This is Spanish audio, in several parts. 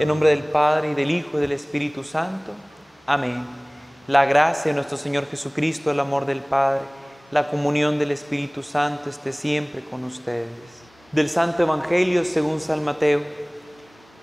En nombre del Padre y del Hijo y del Espíritu Santo. Amén. La gracia de nuestro Señor Jesucristo, el amor del Padre, la comunión del Espíritu Santo esté siempre con ustedes. Del Santo Evangelio según San Mateo.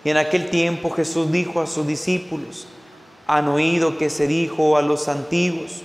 Y en aquel tiempo Jesús dijo a sus discípulos, han oído que se dijo a los antiguos,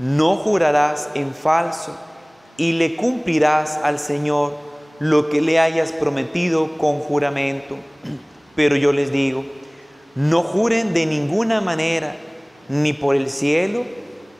no jurarás en falso y le cumplirás al Señor lo que le hayas prometido con juramento. Pero yo les digo, no juren de ninguna manera, ni por el cielo,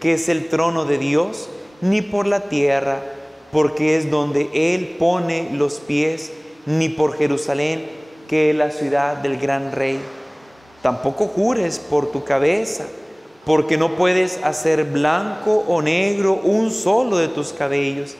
que es el trono de Dios, ni por la tierra, porque es donde Él pone los pies, ni por Jerusalén, que es la ciudad del gran rey. Tampoco jures por tu cabeza porque no puedes hacer blanco o negro un solo de tus cabellos.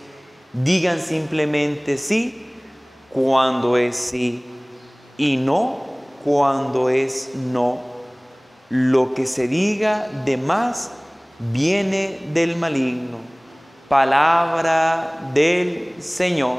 Digan simplemente sí cuando es sí y no cuando es no. Lo que se diga de más viene del maligno. Palabra del Señor.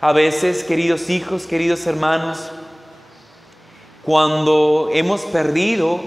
A veces, queridos hijos, queridos hermanos, cuando hemos perdido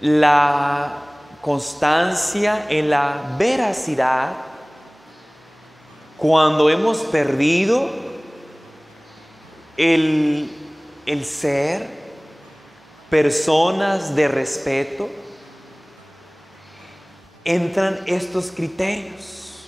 la constancia en la veracidad, cuando hemos perdido el, el ser personas de respeto, entran estos criterios.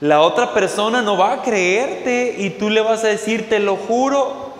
La otra persona no va a creerte y tú le vas a decir, te lo juro,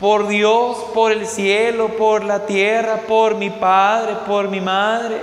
por Dios, por el cielo, por la tierra, por mi padre, por mi madre.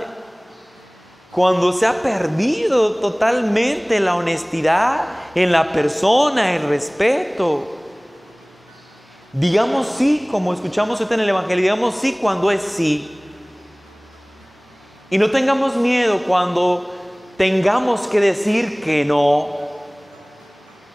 Cuando se ha perdido totalmente la honestidad en la persona, el respeto. Digamos sí, como escuchamos en el Evangelio, digamos sí cuando es sí. Y no tengamos miedo cuando tengamos que decir que no.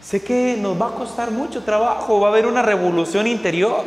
Sé que nos va a costar mucho trabajo, va a haber una revolución interior,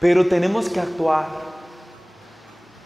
pero tenemos que actuar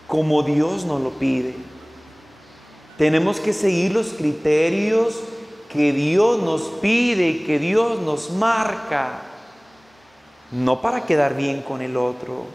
como Dios nos lo pide. Tenemos que seguir los criterios que Dios nos pide y que Dios nos marca, no para quedar bien con el otro,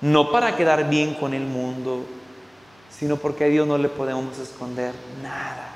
no para quedar bien con el mundo, sino porque a Dios no le podemos esconder nada.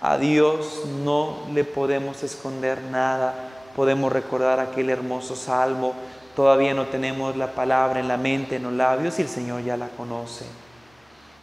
A Dios no le podemos esconder nada. Podemos recordar aquel hermoso salmo. Todavía no tenemos la palabra en la mente, en los labios y el Señor ya la conoce.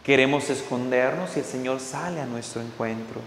Queremos escondernos y el Señor sale a nuestro encuentro.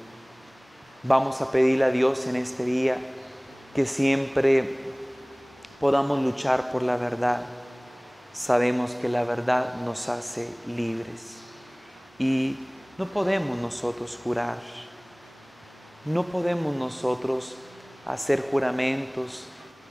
Vamos a pedirle a Dios en este día que siempre podamos luchar por la verdad. Sabemos que la verdad nos hace libres y no podemos nosotros jurar no podemos nosotros hacer juramentos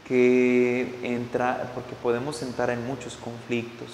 que entra, porque podemos entrar en muchos conflictos.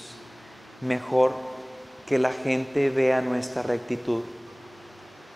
Mejor que la gente vea nuestra rectitud,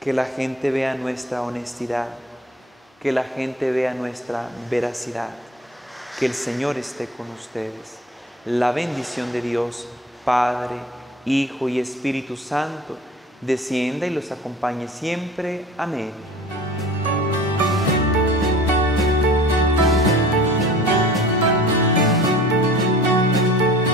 que la gente vea nuestra honestidad, que la gente vea nuestra veracidad. Que el Señor esté con ustedes. La bendición de Dios, Padre, Hijo y Espíritu Santo, descienda y los acompañe siempre. Amén.